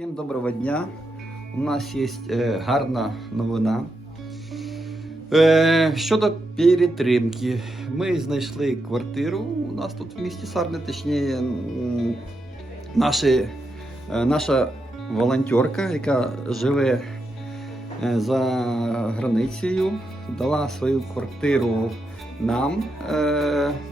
Всім доброго дня. У нас є е, гарна новина. Е, щодо перетримки, ми знайшли квартиру у нас тут в місті Сарне, точніше, наші, е, наша волонтерка, яка живе за границею, дала свою квартиру нам.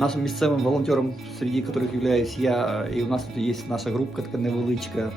Нашим місцевим волонтером, серед яких являюсь я, і у нас тут є наша групка така невеличка,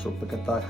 що в ПКТах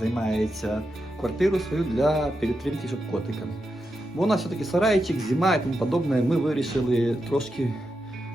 займається квартиру свою для перетримки щоб котикам. Бо у нас все-таки сарайчик, зима і тому подобне. Ми вирішили трошки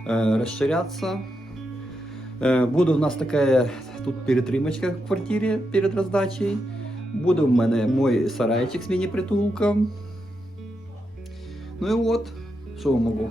е, розширятися. Е, буде у нас така тут перетримочка в квартирі перед роздачею. Буде у мене мой сарайчик з міні-притулком. Ну і от, що можу.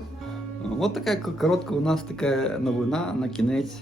От така коротка у нас така новина на кінець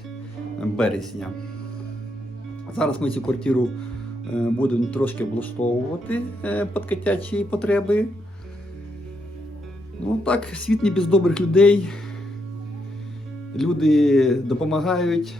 березня. Зараз ми цю квартиру е, будемо трошки облаштовувати е, під котячі потреби. Ну так, світ не без добрих людей. Люди допомагають.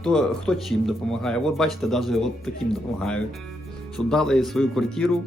Хто, хто чим допомагає? От бачите, навіть от таким допомагають. Що дали свою квартиру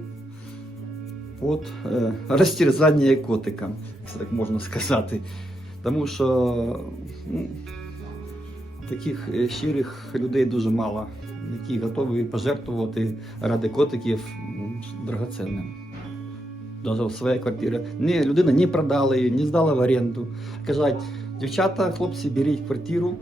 от е, розтерзання котика, якщо так можна сказати. Тому що ну, таких е, щирих людей дуже мало, які готові пожертвувати ради котиків м, драгоценним. Даже своя квартира. Ні, людина не продала її, не здала в оренду. Кажуть, дівчата, хлопці, беріть квартиру,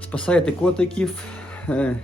спасайте котиків, е,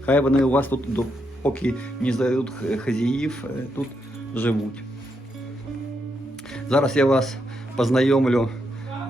хай вони у вас тут, поки не знайдуть х- хазяїв, е, тут живуть. Зараз я вас познайомлю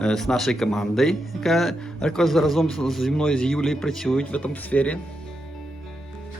е, з нашою командою, яка разом зі мною з Юлією працюють в цьому сфері.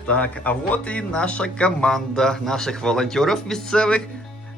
Так, а от і наша команда наших волонтерів місцевих.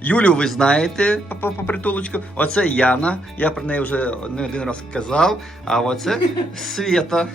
Юлю ви знаєте по, по притулочку. Оце Яна. Я про неї вже не один раз казав. А оце Света.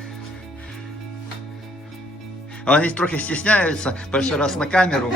Вони трохи стісняються перший раз на камеру.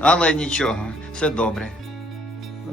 Але нічого, все добре.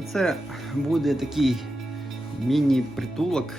Це буде такий міні-притулок,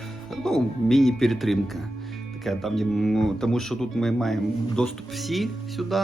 ну, міні-перетримка. Така, там, тому що тут ми маємо доступ всі сюди.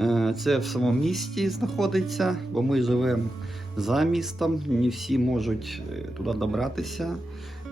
Е, Це в самому місті знаходиться, бо ми живемо за містом, не всі можуть е, туди добратися.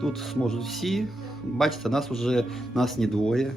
Тут зможуть всі. Бачите, нас вже нас не двоє,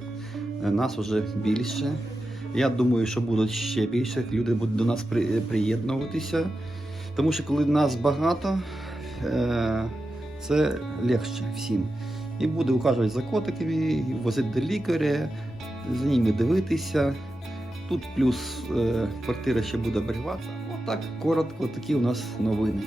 е, нас вже більше. Я думаю, що будуть ще більше. Люди будуть до нас приєднуватися. Тому що коли нас багато, е, це легше всім. І буде ухажувати за котиками, возити до лікаря, за ними дивитися. Тут плюс е, квартира ще буде оберігатися. Отак, коротко, такі у нас новини.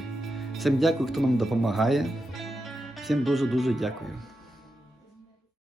Всім дякую, хто нам допомагає. Всім дуже-дуже дякую.